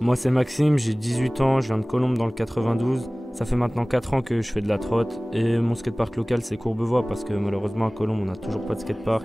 Moi c'est Maxime, j'ai 18 ans, je viens de Colombe dans le 92. Ça fait maintenant 4 ans que je fais de la trotte et mon skatepark local c'est Courbevoie parce que malheureusement à Colombe on n'a toujours pas de skatepark.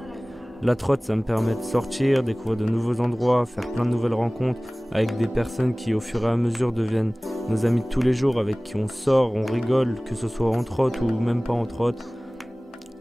La trotte ça me permet de sortir, découvrir de nouveaux endroits, faire plein de nouvelles rencontres avec des personnes qui au fur et à mesure deviennent nos amis de tous les jours, avec qui on sort, on rigole, que ce soit en trotte ou même pas en trotte.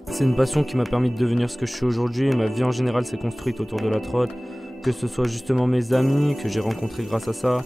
C'est une passion qui m'a permis de devenir ce que je suis aujourd'hui et ma vie en général s'est construite autour de la trotte que ce soit justement mes amis que j'ai rencontrés grâce à ça,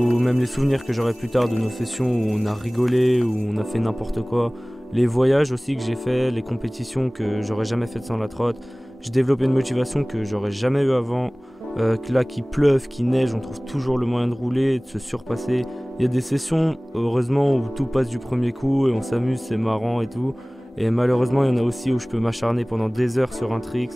ou même les souvenirs que j'aurai plus tard de nos sessions où on a rigolé, où on a fait n'importe quoi, les voyages aussi que j'ai fait, les compétitions que j'aurais jamais faites sans la trotte. J'ai développé une motivation que j'aurais jamais eu avant. Euh, que là, qu'il pleuve, qu'il neige, on trouve toujours le moyen de rouler, de se surpasser. Il y a des sessions, heureusement, où tout passe du premier coup et on s'amuse, c'est marrant et tout. Et malheureusement, il y en a aussi où je peux m'acharner pendant des heures sur un tricks,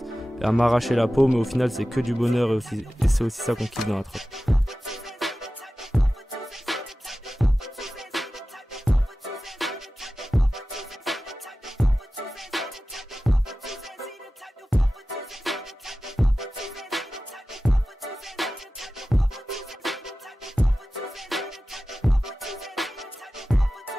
à m'arracher la peau, mais au final, c'est que du bonheur et, c'est aussi ça qu'on kiffe dans la trotte.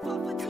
我不疼